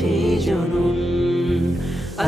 করেছি জনুন।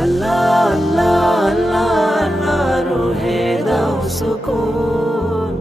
আল্লাহ আল্লাহ আল্লাহ আল্লাহ, রোহে দাও সুকুন।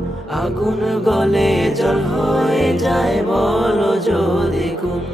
আগুন গলে জল হয়ে যায়, বলো যদি কুন।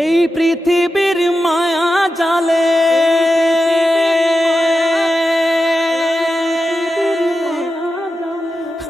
এই পৃথিবীর মায়া জালে।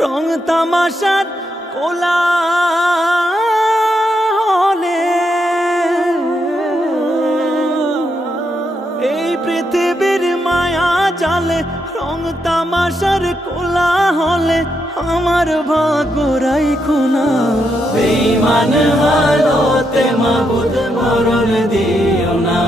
রং তামাশার কোলা। রং তামাশার কোলা হলে আমার ভাগ্যরাই খুনা। বেঈমান হালতে মাবুদ মরণ দিও না।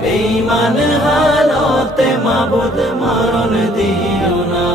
বেঈমান হালতে মাবুদ মরণ দিও না।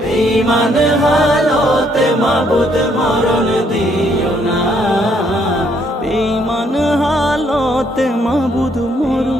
বেঈমান হালতে মাবুদ মরণ দিও না। বেঈমান হালতে মাবুদ মরণ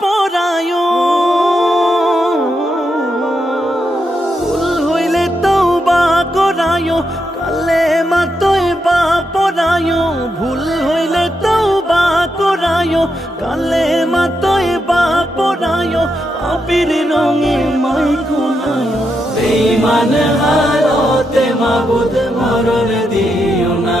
করায়ো কালে মাতয় বা পরায়ো পাপির রঙে মাইকো নায়ো বেঈমান হালতে মাবুদ মরণ দিও না।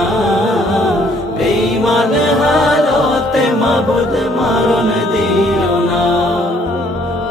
বেঈমান হালতে মাবুদ মরণ দিও না।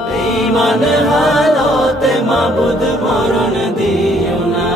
বেঈমান হালতে মাবুদ মরণ দিও না।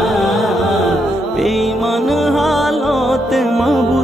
বেঈমান হালতে মাবুদ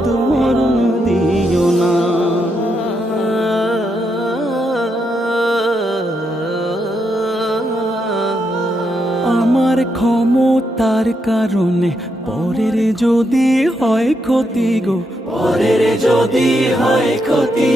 ক্ষমতার কারণে পরের যদি হয় ক্ষতি গো। পরের যদি হয় ক্ষতি।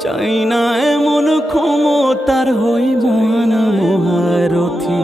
চাই না এমন ক্ষমতার হই মহান মহারথী।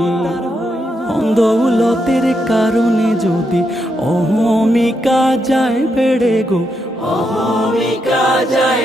দৌলতের কারণে যদি অহমিকা যায় বেড়ে গো। অহমিকা যায়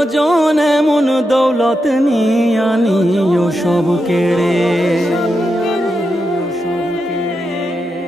প্রয়োজন এমন দৌলত নিয়ে আনিও সব কেড়ে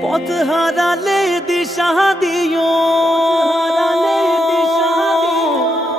পথ হারালে দিশা দিও।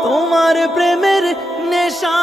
তোমার প্রেমের নেশা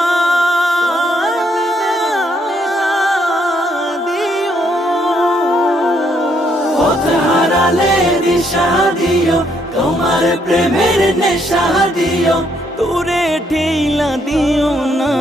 দিশা দিও, তোমার প্রেমের নেশা দিও। তোরে ঠেলা দিও না।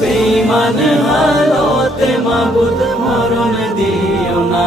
বেঈমান হালতে মাবুদ মরণ দিও না।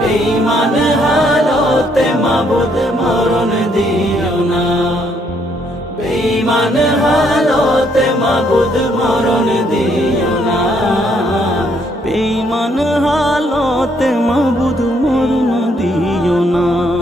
বেঈমান হালতে মাবুদ মরণ দিও না। বেঈমান হালতে মাবুদ মরণ দিও না। বেঈমান হালতে মাবুদ মরণ দিও না।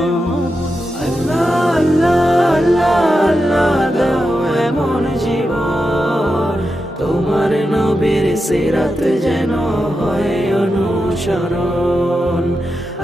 সিরাত যেন হয় অনুসরণ।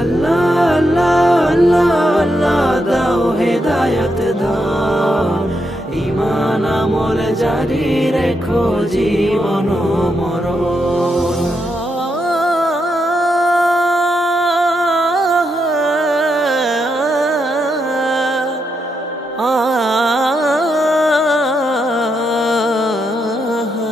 আল্লাহ আল্লাহ আল্লাহ আল্লাহ দাও হেদায়ত দাও ইমান আমল জারি রেখো জীবন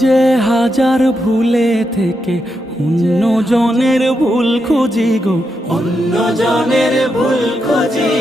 নিজে হাজার ভুলে থেকে অন্য জনের ভুল খুঁজি গো। অন্য জনের ভুল খুঁজি।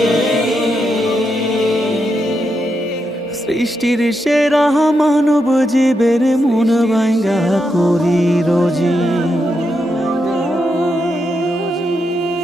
সৃষ্টির সেরা মানব জীবের মন ভাঙ্গা করি রোজি।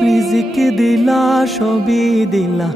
রিজিক দিলা সবই দিলা।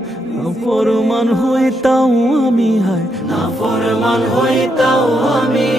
ফরমান হয়ে তাও আমি হায়। না ফরমান হইতাও আমি